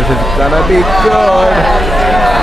This is gonna be good.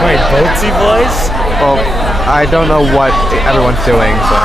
Wait, Boatsy voice? Well, I don't know what everyone's doing, so.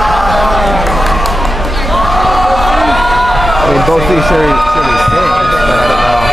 I mean, both these sure, sings, but I don't know.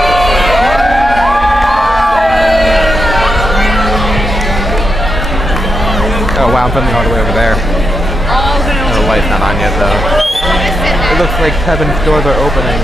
Oh wow, I'm filming all the way over there. The light's not on yet though. It looks like Kevin's doors are opening.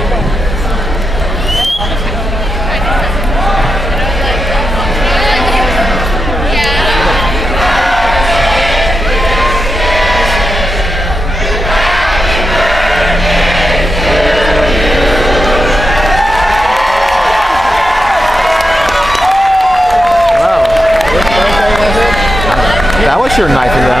Sure nice them.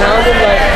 Sounded like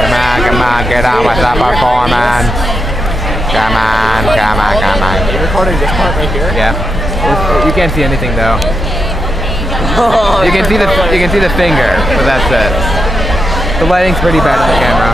Come on, come on, get on with the performance. Come on, come on, come on. You're recording this part right here? Yeah. You can't see anything though. Oh. You can see the you can see the finger, but that's it. The lighting's pretty bad on the camera.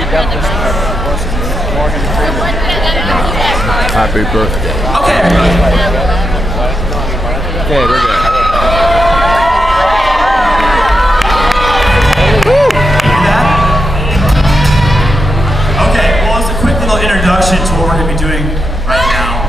We should start soon. She read up this part. Morgan Freeman. Happy birthday. Okay. Okay, we're good. Okay, well, as a quick little introduction to what we're going to be doing right now,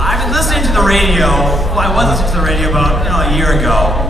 I've been listening to the radio. Well, I was listening to the radio about you know, a year ago, and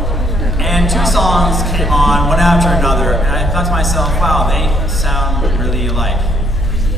two songs came on one after another, and I thought to myself, wow, they sound really alike.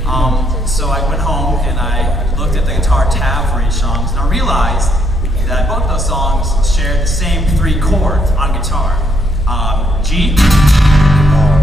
Um, so I went home and I looked at the guitar tab for each song, and I realized that both those songs shared the same three chords on guitar: um, G,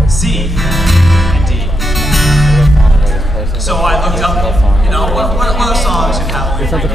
C, and D. So I looked up, you know, what,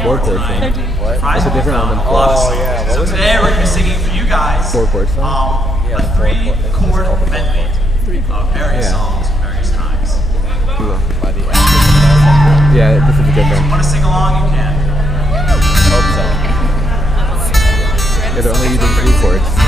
four chord thing. What? It's a different one than A lot of So today we're going to be singing for you guys Four chord song? um, a three chord medley of various Yeah. songs from various times. Yeah, this is a good one. If you Want to sing along? You can. Yeah, they're only using three chords.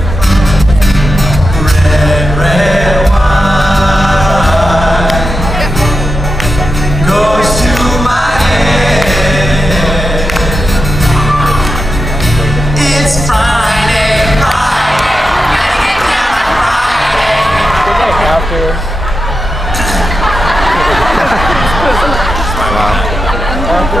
All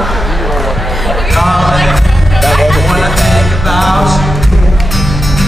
when I think about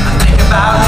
I think about you.